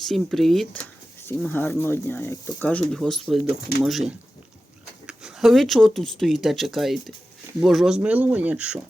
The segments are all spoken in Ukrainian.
Всім привіт, всім гарного дня. Як то кажуть, Господи, допоможи. А ви чого тут стоїте, чекаєте? Божого змилування чи що?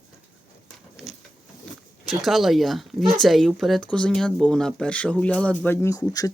Чекала я віцеїв перед козенят, бо вона перша гуляла два дні хуче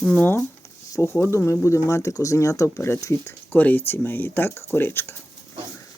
Ну, походу, ми будемо мати козенята вперед від кориці моєї, так, коричка?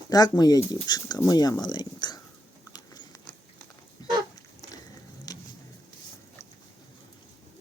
Так, моя дівчинка, моя маленька.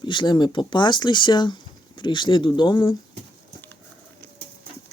Пішли ми попаслися, прийшли додому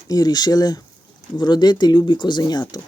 і рішили вродити любі козеняток.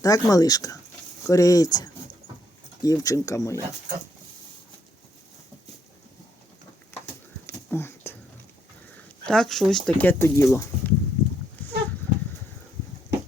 Так, малишка? Корейця, дівчинка моя. От. Так, щось таке то діло.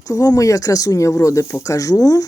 Кого моя красуня вроди покажу.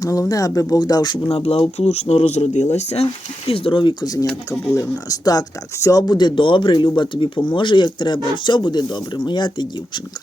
Головне, аби Бог дав, щоб вона благополучно розродилася і здорові козенятка були в нас. Так, так, все буде добре, Люба тобі поможе, як треба, все буде добре, моя ти дівчинка.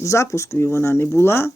В запуску вона не була,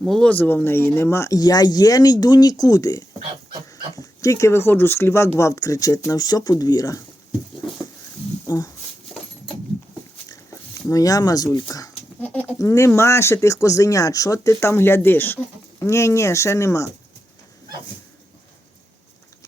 молозива в неї нема. Я є не йду нікуди. Тільки виходжу з хліва, гвалт кричить на все подвіра. О. Моя мазулька. Нема ще тих козенят, що ти там глядиш? Ні, ні, ще нема.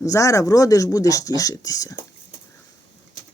Зараз вродиш, будеш тішитися.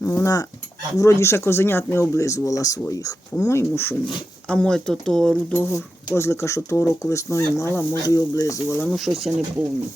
Ну, Вона вроді ще козенят не облизувала своїх. По-моєму, що ні. А моє то того рудого козлика, що того року весною мала, може і облизувала. Ну, щось я не помню.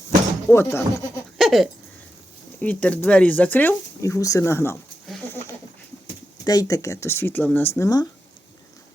Отак. Вітер двері закрив і гуси нагнав. Та й таке, то світла в нас нема.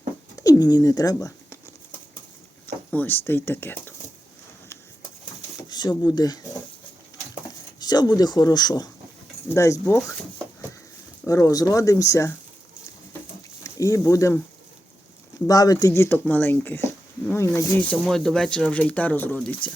Та й мені не треба. Ось та й таке то. Все буде, все буде хорошо. Дасть Бог, розродимося і будемо бавити діток маленьких. Ну і надіюся, моє до вечора вже й та розродиться.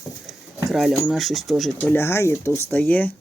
Краля, вона щось теж то лягає, то встає.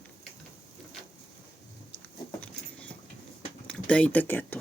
Та й таке то.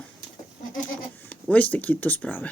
Ось такі то справи.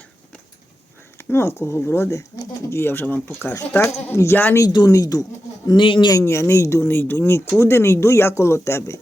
Ну, а кого вроди, тоді я вже вам покажу. Так? Я не йду, не йду. Ні, ні, ні, не йду, не йду. Нікуди не йду, я коло тебе.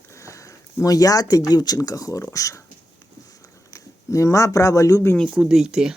Моя ти дівчинка хороша. Нема права Любі нікуди йти.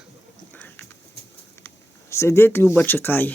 Сидить, Люба чекає.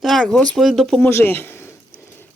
Так, Господи, допоможи.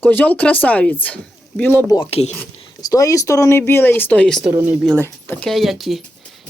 Козьол красавець, білобокий. З тої сторони біле і з тої сторони біле. Таке, як і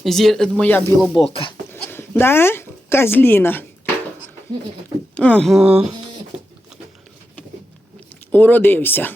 зір... моя білобока. Да? Козліна. Ага. Уродився.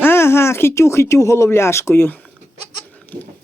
Ага, хитю-хитю головляшкою.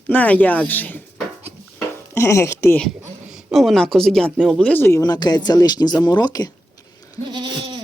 На як же. Ех ти. Ну, вона козенят не облизує, вона кається лишні замороки.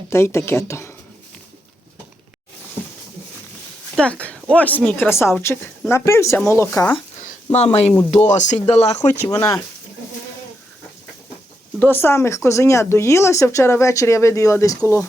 Та й таке то. Так, ось мій красавчик. Напився молока. Мама йому досить дала, хоч вона до самих козенят доїлася. Вчора ввечері я виділа десь коло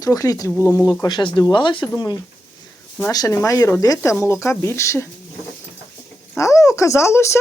трьох літрів було молоко. Ще здивувалася, думаю, вона ще не має родити, а молока більше. Але оказалося,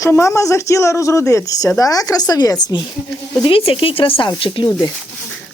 що мама захотіла розродитися. Да, красавець мій. Подивіться, який красавчик, люди.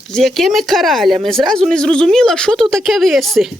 З якими каралями. Зразу не зрозуміла, що тут таке виси.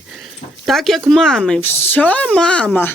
Так як мами. Все, мама.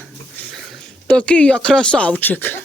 Такий я красавчик.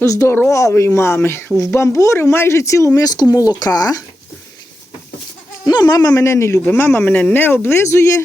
Здоровий мами. В бамбурив майже цілу миску молока. Ну, мама мене не любить. Мама мене не облизує.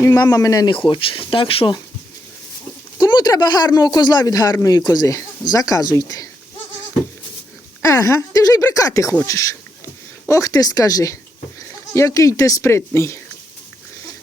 І мама мене не хоче. Так що, кому треба гарного козла від гарної кози? Заказуйте. Ага, ти вже й брикати хочеш. Ох ти скажи, який ти спритний.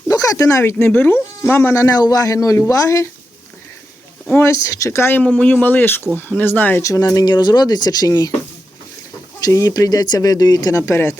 До хати навіть не беру, мама на не уваги, ноль уваги. Ось, чекаємо мою малишку. Не знаю, чи вона нині розродиться, чи ні. Чи її прийдеться видоїти наперед.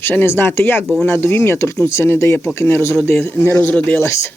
Ще не знати як, бо вона до вім'я торкнутися не дає, поки не, розроди, не розродилась.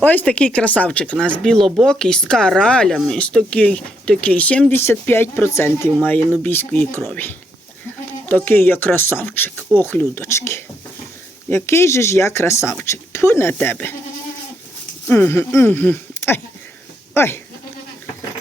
Ось такий красавчик у нас білобокий, з каралями, з такий, такий 75% має нубійської крові. Такий я красавчик. Ох, людочки. Який же ж я красавчик. Тьфу на тебе. Угу, угу. Ой.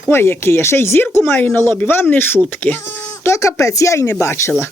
Ой, який я. Ще й зірку маю на лобі, вам не шутки. То капець, я й не бачила.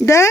Да?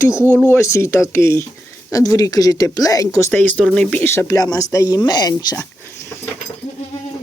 Ти холосій такий. На дворі, каже, тепленько, з тієї сторони більша пляма, тієї менша.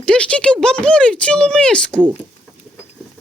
Ти ж тільки вбамбурив цілу миску.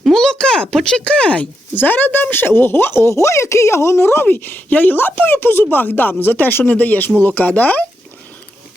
Молока, почекай. Зараз дам ще. Ого, ого, який я гоноровий. Я і лапою по зубах дам за те, що не даєш молока, да?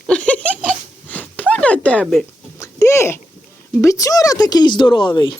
На тебе. Ти, бицюра такий здоровий.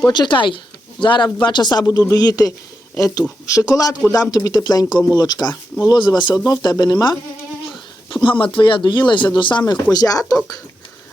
Почекай, зараз в два часа буду доїти ету шоколадку, дам тобі тепленького молочка. Молозива все одно в тебе нема. Мама твоя доїлася до самих козяток,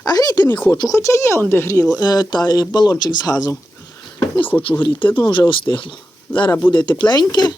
а гріти не хочу, хоча є он де гріл, е, та, балончик з газом. Не хочу гріти, воно вже остигло. Зараз буде тепленьке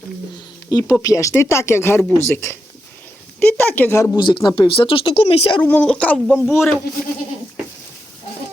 і поп'єш. Ти так, як гарбузик. Ти так, як гарбузик напився, то ж таку месяру молока вбамбурив.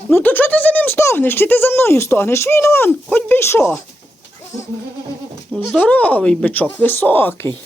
Ну то чого ти за ним стогнеш? Чи ти за мною стогнеш? Він он, хоч би й що. Здоровий бичок, високий.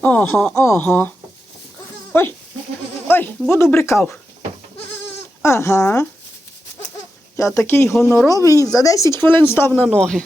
Ага, ага. Ой, ой, буду брикав. Ага. Я такий гоноровий, за 10 хвилин став на ноги.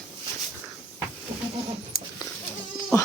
О,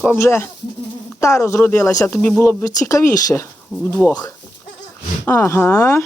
Ко вже та розродилася, тобі було б цікавіше вдвох. Ага.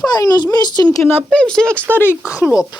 Файно з містінки напився, як старий хлоп,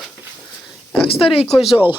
як старий козьол.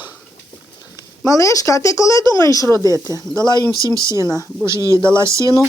Малишка, а ти коли думаєш родити? Дала їм всім сіна, бо ж їй дала сіно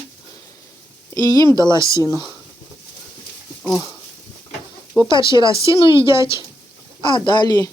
і їм дала сіно. О. Бо перший раз сіно їдять, а далі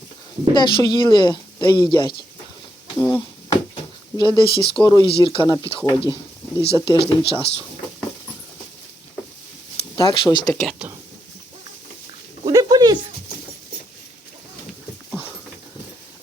те, що їли, те їдять. Ну, вже десь і скоро і зірка на підході, десь за тиждень часу. Так, щось таке то. Куди поліз? О,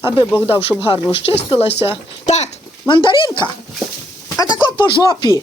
Аби Бог дав, щоб гарно щистилася. Так, мандаринка, а тако по жопі.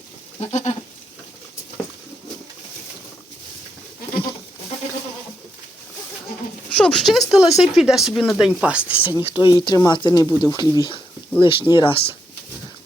Щоб щистилася і піде собі на день пастися. Ніхто її тримати не буде в хліві лишній раз.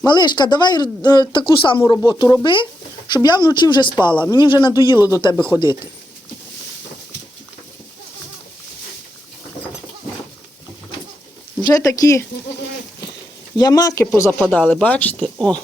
Малишка, давай е, таку саму роботу роби, щоб я вночі вже спала. Мені вже надоїло до тебе ходити. Вже такі ямаки позападали, бачите? О,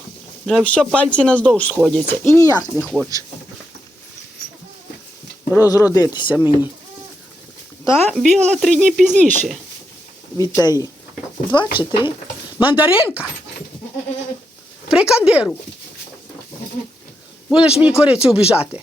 вже все пальці наздовж сходяться і ніяк не хоче розродитися мені. Та бігала три дні пізніше від теї. Два чи три. Мандаринка! Прикандиру! Будеш мені корицю обіжати.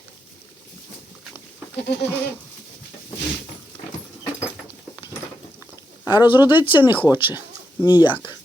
А розродитися не хоче. Ніяк.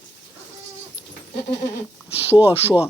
Що, що?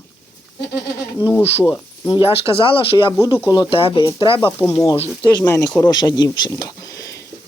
Ну що? Ну я ж казала, що я буду коло тебе, як треба, поможу. Ти ж в мене хороша дівчинка.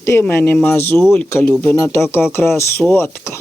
Ти мене мазулька, любина, така красотка.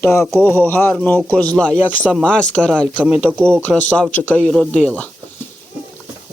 Такого гарного козла, як сама з каральками, такого красавчика і родила.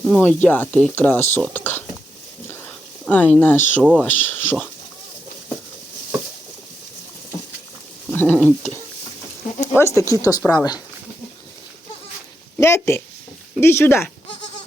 Ну, я ти красотка. Ай, на що ж, що? Ось такі то справи. Де ти? Іди сюди.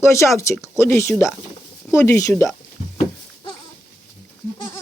Косявчик, ходи сюди. Ходи сюди.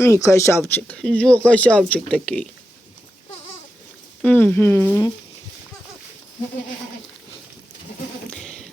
Мій косявчик. Зо косявчик такий. Угу.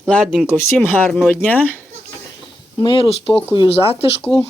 Ладненько, всім гарного дня, миру, спокою, затишку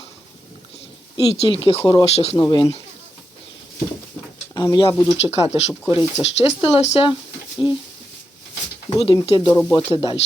і тільки хороших новин. А я буду чекати, щоб кориця щистилася і будемо йти до роботи далі.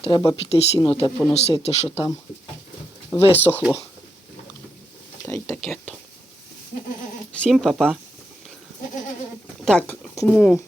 Треба піти сіно те поносити, що там висохло. Та й таке то. Всім па-па. Так, кому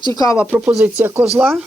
цікава пропозиція козла,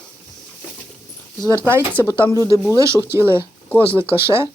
звертайтеся, бо там люди були, що хотіли козлика ще.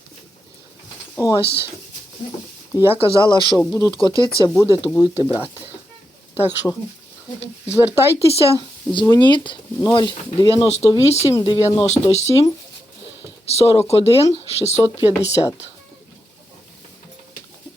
Ось. Я казала, що будуть котитися, буде, то будете брати. Так що звертайтеся, дзвоніть 098 97 41 650.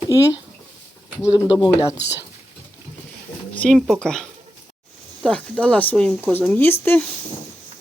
І будемо домовлятися. Всім пока. Так, дала своїм козам їсти.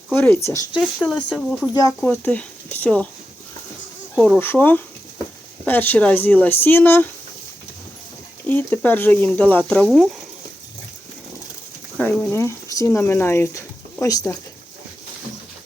Кориця щистилася, Богу дякувати. Все хорошо. Перший раз з'їла сіна. І тепер вже їм дала траву. Хай вони всі наминають. Ось так.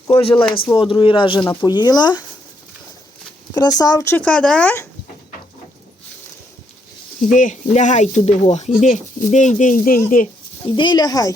Козіла я свого другий раз вже напоїла. Красавчика, да? Іди, лягай туди го. Іди, іди, іди, іди, іди. Іди лягай.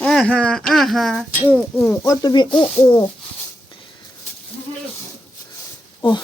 Ага, ага. О, о, от тобі, о, о. О.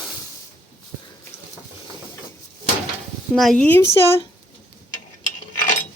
Наївся.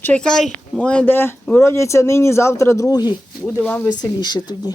Чекай, моє де. Вродяться нині, завтра другі. Буде вам веселіше тоді.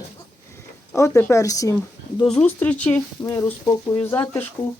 От тепер всім до зустрічі. Миру, спокою, затишку.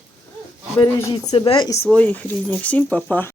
Бережіть себе і своїх рідних. Всім па-па.